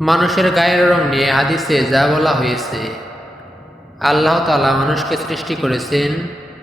মানুষের গায়ের রং নিয়ে হাদিসে যা বলা হয়েছে, আল্লাহ তালা মানুষকে সৃষ্টি করেছেন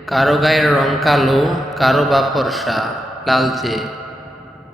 কারও গায়ের রং কালো, কারও বা ফর্সা, লালচে,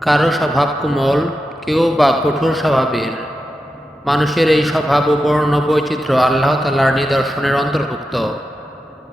কারও স্বভাব কোমল, কেউ বা কঠোর স্বভাবের। মানুষের এই স্বভাব ও বর্ণ বৈচিত্র্য আল্লাহ তালার নিদর্শনের অন্তর্ভুক্ত।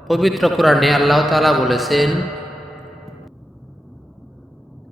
পবিত্র কোরআনে আল্লাহ তালা বলেছেন,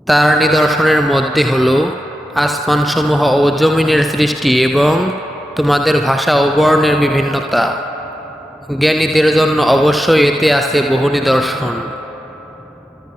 তার নিদর্শনের মধ্যে হল আসমানসমূহ ও জমিনের সৃষ্টি এবং তোমাদের ভাষা ও বর্ণের বিভিন্নতা। জ্ঞানীদের জন্য অবশ্যই এতে আছে বহু নিদর্শন।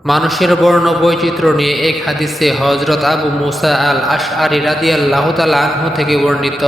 মানুষের বর্ণ বৈচিত্র্য নিয়ে এক হাদিসে হজরত আবু মুসা আল আশ আরি রাদি আল্লাহ আনহু থেকে বর্ণিত।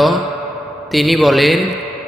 তিনি বলেন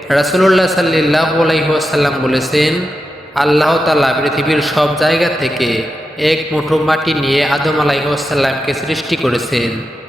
রাসুল্লাহ সাল্লাহ আলাইসাল্লাম বলেছেন, আল্লাহ তালা পৃথিবীর সব জায়গা থেকে এক মুঠো মাটি নিয়ে আদম আলাইসাল্লামকে সৃষ্টি করেছেন।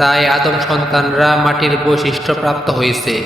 তাই আদম সন্তানরা মাটির বৈশিষ্ট্য প্রাপ্ত হয়েছে।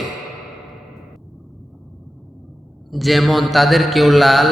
যেমন তাদের কেউ লাল,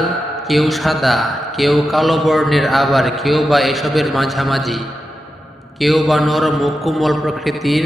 কেউ সাদা, কেউ কালো বর্ণের আবার, কেউ বা এসবের মাঝামাঝি, কেউ বা নরম ও কোমল প্রকৃতির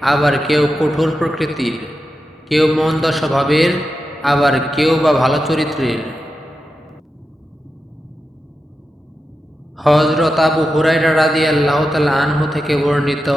আবার, কেউ কঠোর প্রকৃতির, কেউ মন্দ স্বভাবের আবার, কেউ বা ভালো চরিত্রের। হজরত আবু হুরাইরা রাদি আল্লাহ আনহু থেকে বর্ণিত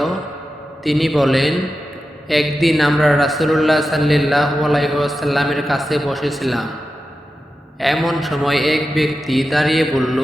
তিনি বলেন, একদিন আমরা রাসুল্লাহ সাল্লাহ আলাইসাল্লামের কাছে বসেছিলাম। এমন সময় এক ব্যক্তি দাঁড়িয়ে বলল,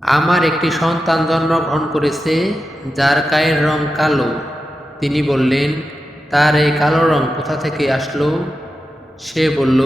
আমার একটি সন্তান জন্মগ্রহণ করেছে, যার গায়ের রং কালো। তিনি বললেন, তার এই কালো রং কোথা থেকে আসলো? সে বলল,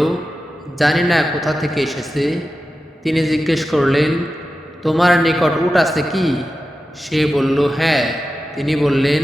জানি না কোথা থেকে এসেছে। তিনি জিজ্ঞেস করলেন, তোমার নিকট উট আছে কি? সে বলল হ্যাঁ। তিনি বললেন,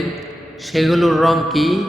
সেগুলোর রং কি?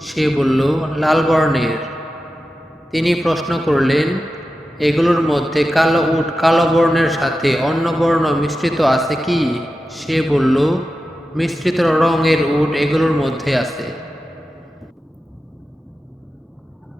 সে বলল, লাল বর্ণের। তিনি প্রশ্ন করলেন, এগুলোর মধ্যে কালো উট কালো বর্ণের সাথে অন্য বর্ণ মিশ্রিত আছে কি? সে বলল, মিশ্রিত রঙের উট এগুলোর মধ্যে আছে।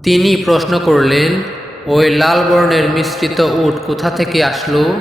তিনি প্রশ্ন করলেন, ওই লাল বর্ণের মিশ্রিত উট কোথা থেকে আসলো?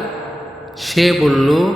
সে বলল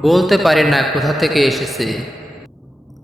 বলতে পারে না কোথা থেকে এসেছে।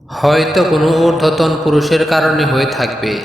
হয়তো কোনো ঊর্ধ্বতন পুরুষের কারণে হয়ে থাকবে।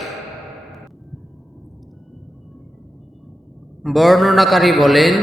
বর্ণনাকারী বলেন,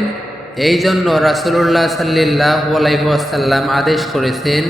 এই জন্য রাসুল্লাহ সাল্লাহ আদেশ করেছেন,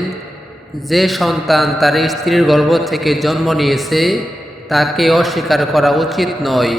যে সন্তান তার স্ত্রীর গর্ভ থেকে জন্ম নিয়েছে, তাকে অস্বীকার করা উচিত নয়।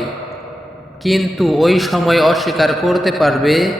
কিন্তু ওই সময় অস্বীকার করতে পারবে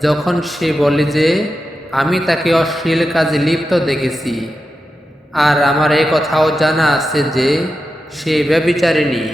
যখন সে বলে যে আমি তাকে অশ্লীল কাজে লিপ্ত দেখেছি। আর আমার এ কথাও জানা আছে যে সে ব্যবিচারিণী